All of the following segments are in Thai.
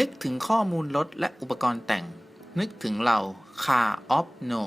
นึกถึงข้อมูลรถและอุปกรณ์แต่ง นึกถึงเรา Car of No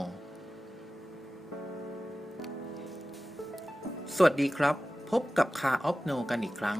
สวัสดีครับ พบกับ Car of No กันอีกครั้ง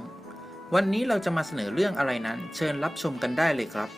วันนี้เราจะมาเสนอเรื่องอะไรนั้น เชิญรับชมกันได้เลยครับ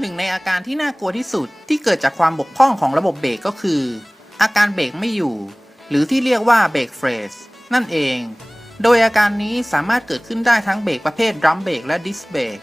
หนึ่งในอาการที่น่ากลัวที่สุดที่เกิดจากความบกพร่องของระบบเบรกก็คือ อาการเบรกไม่อยู่ หรือที่เรียกว่าเบรกเฟรสนั่นเอง โดยอาการนี้สามารถเกิดขึ้นได้ทั้งเบรกประเภทดรัมเบรกและดิสเบรก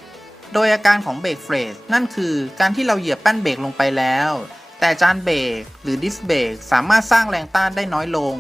โดยอาการของเบรกเฟรสนั่นคือการที่เราเหยียบแป้นเบรกลงไปแล้ว แต่จานเบรกหรือดิสเบรกสามารถสร้างแรงต้านได้น้อยลง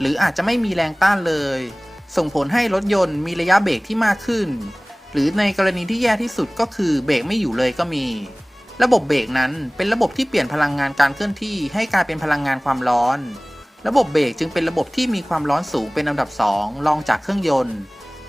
หรืออาจจะไม่มีแรงต้านเลย ส่งผลให้รถยนต์มีระยะเบรกที่มากขึ้น หรือในกรณีที่แย่ที่สุดก็คือเบรกไม่อยู่เลยก็มี ระบบเบรกนั้นเป็นระบบที่เปลี่ยนพลังงานการเคลื่อนที่ให้กลายเป็นพลังงานความร้อน ระบบเบรกจึงเป็นระบบที่มีความร้อนสูงเป็นอันดับ 2 รองจากเครื่องยนต์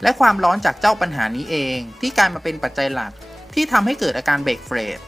และความร้อนจากเจ้าปัญหานี้เอง ที่กลายมาเป็นปัจจัยหลักที่ทำให้เกิดอาการเบรกเฟรด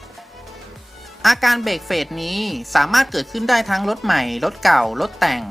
อาการเบรกเฟดนี้สามารถเกิดขึ้นได้ทั้งรถใหม่ รถเก่า รถแต่ง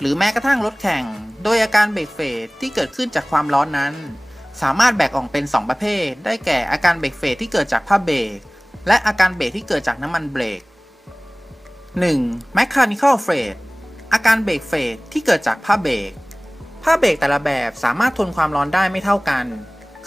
หรือแม้กระทั่งรถแข่ง โดยอาการเบรกเฟดที่เกิดขึ้นจากความร้อนนั้น สามารถแบ่งออกเป็น 2 ประเภท ได้แก่อาการเบรกเฟดที่เกิดจากผ้าเบรก และอาการเบรกที่เกิดจากน้ำมันเบรก 1. Mechanical Fade อาการเบรกเฟดที่เกิดจากผ้าเบรกผ้าเบรกแต่ละแบบสามารถทนความร้อนได้ไม่เท่ากัน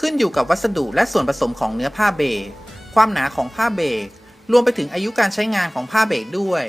ขึ้นอยู่กับวัสดุและส่วนผสมของเนื้อผ้าเบรกความหนาของผ้าเบรกรวมไปถึงอายุการใช้งานของผ้าเบรกด้วย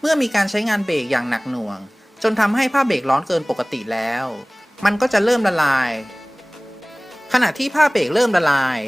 เมื่อมีการใช้งานเบรกอย่างหนักหน่วง จนทำให้ผ้าเบรกร้อนเกินปกติแล้ว มันก็จะเริ่มละลาย ขณะที่ผ้าเบรกเริ่มละลาย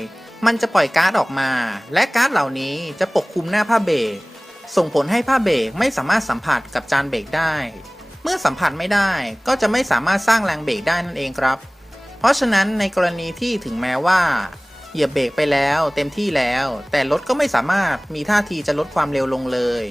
มันจะปล่อยก๊าซออกมา และก๊าซเหล่านี้จะปกคลุมหน้าผ้าเบรก ส่งผลให้ผ้าเบรกไม่สามารถสัมผัสกับจานเบรกได้ เมื่อสัมผัสไม่ได้ก็จะไม่สามารถสร้างแรงเบรกได้นั่นเองครับ เพราะฉะนั้นในกรณีที่ถึงแม้ว่าเหยียบเบรกไปแล้วเต็มที่แล้ว แต่รถก็ไม่สามารถมีท่าทีจะลดความเร็วลงเลย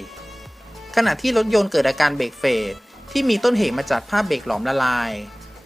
ขณะที่รถยนต์เกิดอาการเบรกเฟดที่มีต้นเหตุมาจากผ้าเบรกหลอมละลาย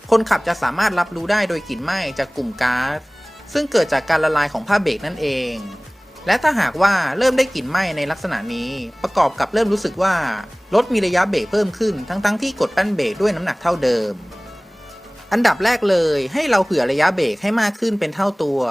คนขับจะสามารถรับรู้ได้โดยกลิ่นไหม้จากกลุ่มก๊าซซึ่งเกิดจากการละลายของผ้าเบรกนั่นเอง และถ้าหากว่าเริ่มได้กลิ่นไหม้ในลักษณะนี้ ประกอบกับเริ่มรู้สึกว่ารถมีระยะเบรกเพิ่มขึ้น ทั้งๆทที่กดแป้นเบรกด้วยน้ำหนักเท่าเดิม อันดับแรกเลยให้เราเผื่อระยะเบรกให้มากขึ้นเป็นเท่าตัว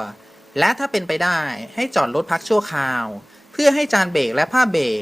และถ้าเป็นไปได้ให้จอดรถพักชั่วคราว เพื่อให้จานเบรกและผ้าเบรก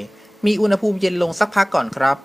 มีอุณหภูมิเย็นลงสักพักก่อนครับ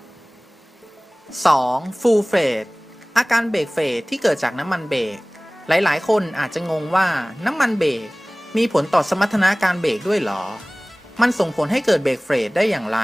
2. Full Fade อาการเบรกเฟดที่เกิดจากน้ำมันเบรกหลายๆ คนอาจจะงงว่าน้ำมันเบรก มีผลต่อสมรรถนะการเบรกด้วยเหรอ มันส่งผลให้เกิดเบรกเฟรดได้อย่างไร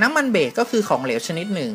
น้ำมันเบรกก็คือของเหลวชนิดหนึ่ง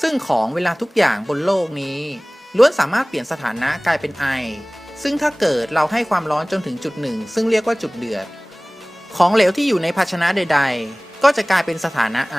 ซึ่งของเวลาทุกอย่างบนโลกนี้ ล้วนสามารถเปลี่ยนสถานะกลายเป็นไอ ซึ่งถ้าเกิดเราให้ความร้อนจนถึงจุดหนึ่ง ซึ่งเรียกว่าจุดเดือด ของเหลวที่อยู่ในภาชนะใด ๆ ก็จะกลายเป็นสถานะไอ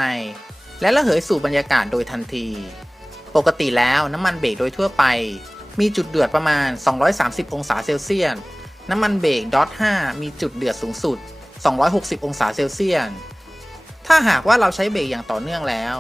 และระเหยสู่บรรยากาศโดยทันที ปกติแล้วน้ำมันเบรกโดยทั่วไป มีจุดเดือดประมาณ 230 องศาเซลเซียส น้ำมันเบรกดอท5มีจุดเดือดสูงสุด 260 องศาเซลเซียส ถ้าหากว่าเราใช้เบรกอย่างต่อเนื่องแล้ว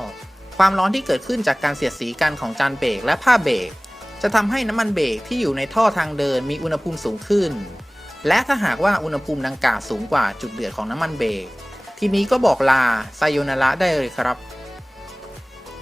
ความร้อนที่เกิดขึ้นจากการเสียดสีกันของจานเบรกและผ้าเบรกจะทำให้น้ำมันเบรกที่อยู่ในท่อทางเดินมีอุณหภูมิสูงขึ้น และถ้าหากว่าอุณหภูมิดังกล่าวสูงกว่าจุดเดือดของน้ำมันเบรก ทีนี้ก็บอกลาไซโยนาระได้เลยครับ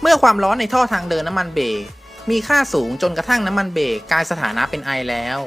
เมื่อความร้อนในท่อทางเดินน้ำมันเบรกมีค่าสูงจนกระทั่งน้ำมันเบรกกลายสถานะเป็นไอแล้ว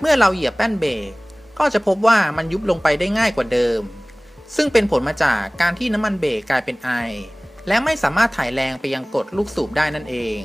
เมื่อเราเหยียบแป้นเบรกก็จะพบว่ามันยุบลงไปได้ง่ายกว่าเดิม ซึ่งเป็นผลมาจากการที่น้ำมันเบรกกลายเป็นไอ และไม่สามารถถ่ายแรงไปยังกดลูกสูบได้นั่นเอง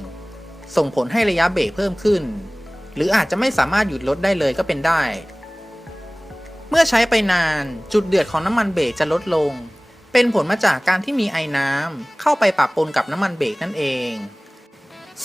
ส่งผลให้ระยะเบรกเพิ่มขึ้น หรืออาจจะไม่สามารถหยุดรถได้เลยก็เป็นได้ เมื่อใช้ไปนานจุดเดือดของน้ำมันเบรกจะลดลง เป็นผลมาจากการที่มีไอน้ำเข้าไปปะปนกับน้ำมันเบรกนั่นเอง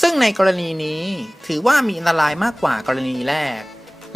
ซึ่งในกรณีนี้ถือว่ามีอันตรายมากกว่ากรณีแรก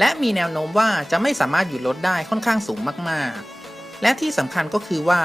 และมีแนวโน้มว่าจะไม่สามารถหยุดรถได้ค่อนข้างสูงมากๆ และที่สำคัญก็คือว่า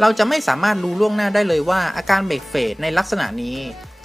เราจะไม่สามารถรู้ล่วงหน้าได้เลยว่าอาการเบรกเฟดในลักษณะนี้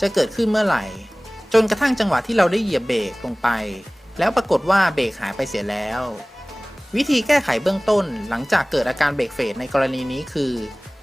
จะเกิดขึ้นเมื่อไหร่ จนกระทั่งจังหวะที่เราได้เหยียบเบรกลงไป แล้วปรากฏว่าเบรกหายไปเสียแล้ว วิธีแก้ไขเบื้องต้นหลังจากเกิดอาการเบรกเฟดในกรณีนี้คือ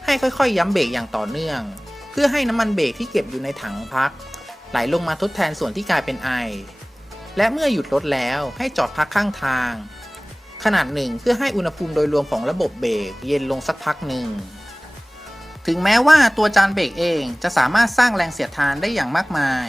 ให้ค่อยๆ ย้ำเบรกอย่างต่อเนื่อง เพื่อให้น้ำมันเบรกที่เก็บอยู่ในถังพัก ไหลลงมาทดแทนส่วนที่กลายเป็นไอ และเมื่อหยุดรถแล้วให้จอดพักข้างทาง ขนาดหนึ่งเพื่อให้อุณหภูมิโดยรวมของระบบเบรกเย็นลงสักพักหนึ่ง ถึงแม้ว่าตัวจานเบรกเองจะสามารถสร้างแรงเสียดทานได้อย่างมากมาย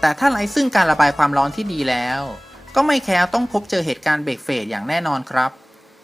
แต่ถ้าไร้ซึ่งการระบายความร้อนที่ดีแล้ว ก็ไม่แคล้วต้องพบเจอเหตุการณ์เบรกเฟดอย่างแน่นอนครับ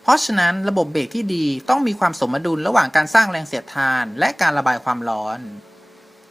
เพราะฉะนั้นระบบเบรกที่ดีต้องมีความสมดุลระหว่างการสร้างแรงเสียดทาน และการระบายความร้อน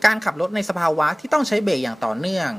การขับรถในสภาวะที่ต้องใช้เบรกอย่างต่อเนื่อง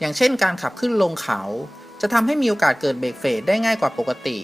อย่างเช่นการขับขึ้นลงเขา จะทำให้มีโอกาสเกิดเบรกเฟดได้ง่ายกว่าปกติ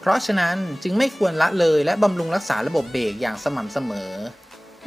เพราะฉะนั้นจึงไม่ควรละเลยและบำรุงรักษาระบบเบรกอย่างสม่ำเสมอ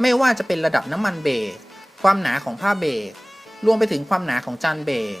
ไม่ว่าจะเป็นระดับน้ำมันเบรกความหนาของผ้าเบรกรวมไปถึงความหนาของจานเบรก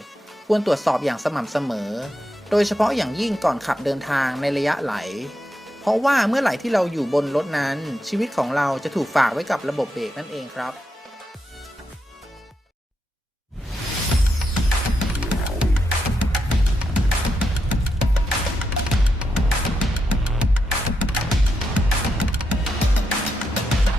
ควรตรวจสอบอย่างสม่ำเสมอ โดยเฉพาะอย่างยิ่งก่อนขับเดินทางในระยะไหล เพราะว่าเมื่อไหร่ที่เราอยู่บนรถนั้น ชีวิตของเราจะถูกฝากไว้กับระบบเบรกนั่นเองครับ